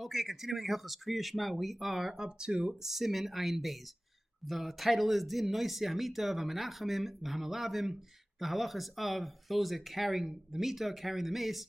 Okay, continuing Hilchos Kriya we are up to Simin Ein Beis. The title is Din Noisi Hamita V'Menachamim V'Hamalavim. The halachas of those that are carrying the mita, carrying the mace,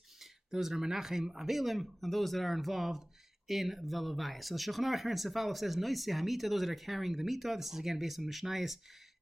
those that are menachem avelim, and those that are involved in the levaya. So the Shulchan Aruch here in Sefalov says Noisi Hamita, those that are carrying the mita. This is again based on Mishnayos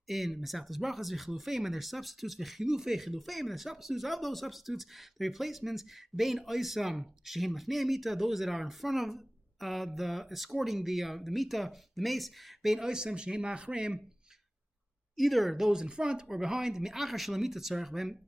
in Masachtas Brachas v'chilufeim and their substitutes v'chilufei chilufeim and the substitutes of those substitutes, the replacements bein oisam shehim lefnei mita, those that are in front of uh, the escorting the uh, the mita, the mace, bein oisam shehim achreim, either those in front or behind.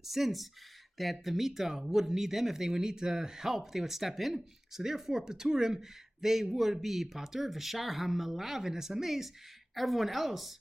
Since that the mita would need them if they would need to help, they would step in. So therefore, paturim they would be patur v'shar hamalavin as a mace. Everyone else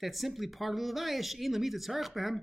that's simply part of the Levayish, in Tzarech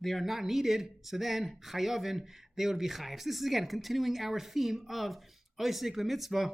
they are not needed, so then Chayavin, they would be Chayav. So this is again continuing our theme of Isaac the mitzvah,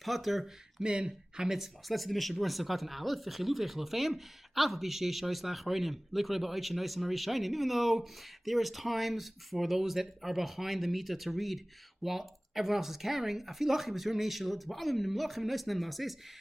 Pater min hamitzvah. So let's see the Mishnah Berurah Sukkot and Aleph. V'chilu v'chilufeim, alpha b'shei shoyis lachroinim, likroi ba'oich noisim arishoinim. Even though there is times for those that are behind the mita to read, while everyone else is carrying.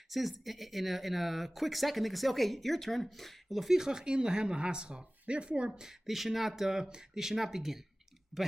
Since in a, in a quick second they can say, okay, your turn. Therefore, they should not uh, they should not begin. The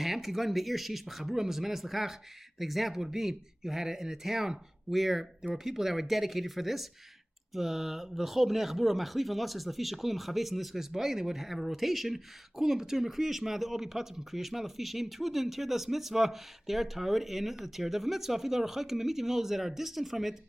example would be you had a, in a town where there were people that were dedicated for this Uh, the the chol bnei chabura machlif and losses lafisha kulam chavetz in this case boy and they would have a rotation. Kulam patur kriyishma they all be patur from kriyishma lafisha im trudin tirdas mitzvah they are tired in the tird of a mitzvah filo rechakim even those that are distant from it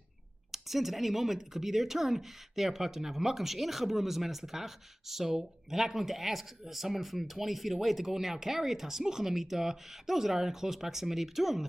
since at any moment it could be their turn, they are part of. So they're not going to ask uh, someone from 20 feet away to go now carry it. Those that are in close proximity, when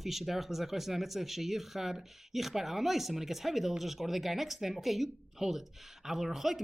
it gets heavy, they'll just go to the guy next to them. Okay, you hold it.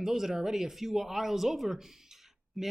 Those that are already a few aisles over, they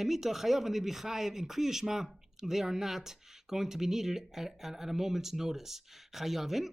are not going to be needed at, at, at a moment's notice. Chayavin,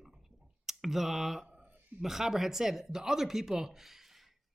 the Mechaber had said, the other people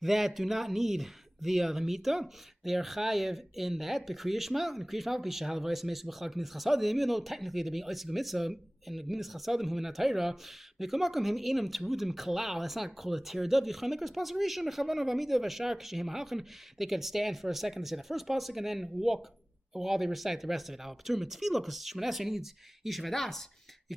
that do not need the uh, the mita, they are chayev in that the kriyishma and kriyishma b'shahal v'ayis mesu b'chal gminis chasadim. Even though technically they're being oisig mitzvah and gminis chasadim who in atayra, mekomakom him enam terudim kalal. That's not called a tirdav. Yichon lekos pasuk rishon mechavanav amida v'shar k'shehem halchan. They could stand for a second to say the first pasuk and then walk while they recite the rest of it. Al patur mitzvila because Shmonesra needs yishav adas. You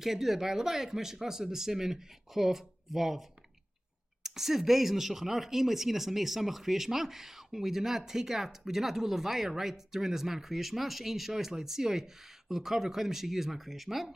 can't do that by levaya. K'meshikasa the simin kov vav. Siv Beis in the Shulchan Aruch, Eimitzinas Amei Samach Kriyishma. When we do not take out, we do not do a levaya right during this man Kriyishma. Shein Shoyis Leitziyoi will cover Kodim Sheyuz man Kriyishma.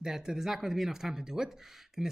That uh, there's not going to be enough time to do it. The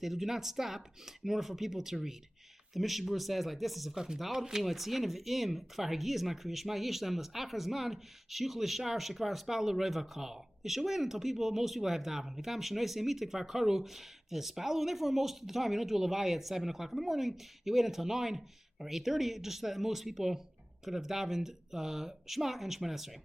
They do not stop in order for people to read. The Mishnah Berurah says like this: "Is if Katan Dalad im Latziyin of im Kvar Hagiz Man Kriyishma Yesh Lem Las Achar Zman Shichul Shar Shekvar Spal Reva Kal." You should wait until people, most people have daven. V'gam Shenoi Semita Kvar Karu V'Spalu, and therefore most of the time you don't do a levaya at seven o'clock in the morning. You wait until nine or eight thirty, just so that most people could have davened uh, Shema and Shema Esrei.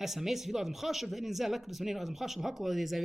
SMS, if in you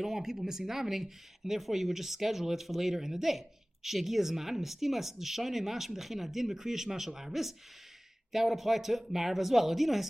don't want people missing davening, and therefore you would just schedule it for later in the day. That would apply to Marv as well. We have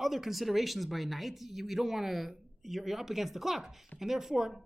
other considerations by night. You, don't want to, you're up against the clock. And therefore,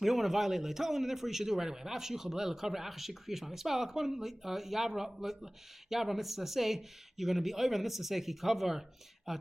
we don't want to violate Leitalin, and therefore you should do it right away. Yavra mitzvah say you're going to be over the mitzvah say cover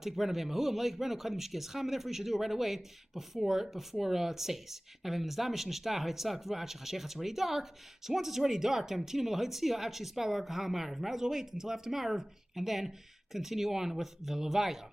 tik breno v'emahu and like breno kadim cham, and therefore you should do it right away before before uh, it says. Now when mizdamish nishtah it's already dark. So once it's already dark, tam tinu melahaitzia actually spell ha-marav. Might as well wait until after marav and then continue on with the levaya.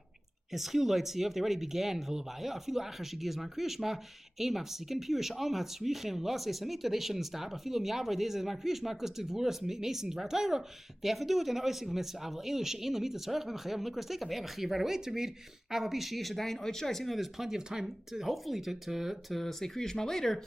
Loitziv, they already began the levaya. Afilu achar shegiz man kriyishma, ein mafsikin pirish am hatzrichim lase samita. They shouldn't stop. Afilu miyavar dezes man kriyishma because the gvuras masons ratayra. They have to do it in the oisik mitzvah. Aval elu she'ein lamita tzarech ben chayav likras take They have a chiv right away to read. Aval pi sheyesh adayin oitshais. Even though there's plenty of time, to, hopefully, to, to, to say kriyishma later,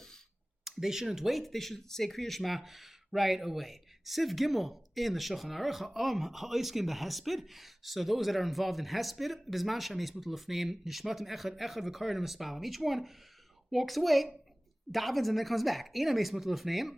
they shouldn't wait. They should say kriyishma right away. Siv Gimel in the Shulchan Aruch Om Ha'oiskim BeHesped. So those that are involved in Hesped, Bizman Shem Yismut Nishmatim Echad Echad V'Karim Espalim. Each one walks away, davens, and then comes back. Ena Yismut Lefneim.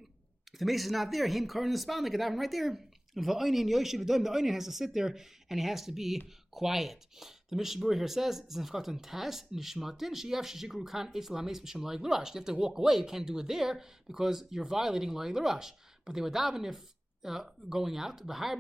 If the mace is not there, him Karim Espalim, they can daven right there. Yoshiv V'Doim, the Oinin has to sit there and he has to be quiet. The Mishnah here says, "Zinfkatan tas nishmatin sheyaf shishikru kan etz lames mishum loy. You have to walk away. You can't do it there because you're violating loy l'rash. But they would daven if uh, going out. Since tefillah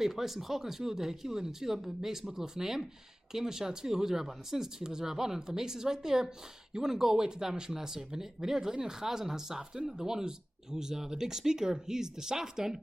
is derabbanan, if the mace is right there, you wouldn't go away to glinin chazan hasaftan, the one who's who's uh, the big speaker, he's the saftan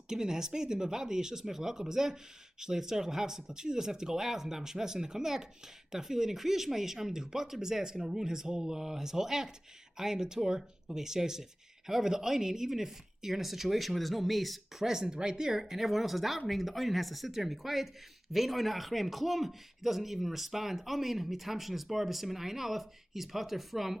giving the hespedim bavadi yeshus mechalakol bazeh shlei tzarich lahavsik latfilah doesn't have to go out and daven shmes and then come back. Tafilin and kriyishma yesh arm dehu pater bazeh it's going to ruin his whole uh, his whole act. I am the Torah of Yosef. However, the einin, even if you're in a situation where there's no mace present right there and everyone else is davening, the einin has to sit there and be quiet. Vein oina achrem klum. He doesn't even respond. Amin mitam shenis bar b'simin ayin aleph. He's pater from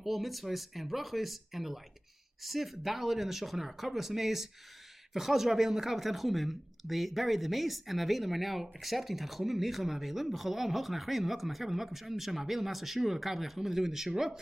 all mitzvahs and brachos and the like. Sif dalit in the Shulchan Aruch. Cover the mace. They buried the mace, and avelim are now accepting tanchumim. Nicham avelim. They're doing the shura.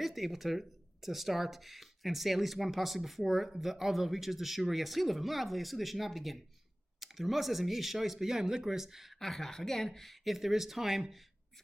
If they're able to to start and say at least one pasuk before the other reaches the shura they should not begin. The Ramah says, Again, if there is time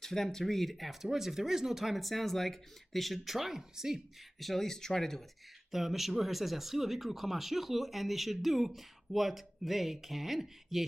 for them to read afterwards. If there is no time, it sounds like they should try. See, they should at least try to do it. The Mishabur here says, and they should do what they can. They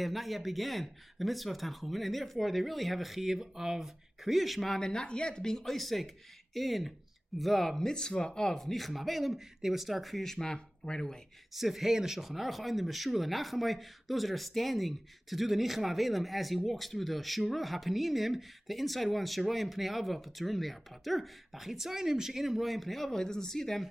have not yet began the mitzvah of Tanchumen, and therefore they really have a chiv of Kriyashma, and not yet being Isaac in the mitzvah of Nichem Avelim, they would start Kriyashma right away. Sif Hey and the Shulchan Aruch and the Meshura Lenachamai, those that are standing to do the Nichem Avelim as he walks through the Shura, Hapanimim, the inside ones, Sheroyim Pnei Ava Paturim, they are Pater, Vachitzainim, She'inim Royim Pnei Ava, he doesn't see them,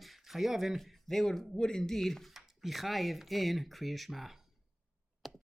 Chayavin, they would, would indeed be Chayiv in Kriyashma.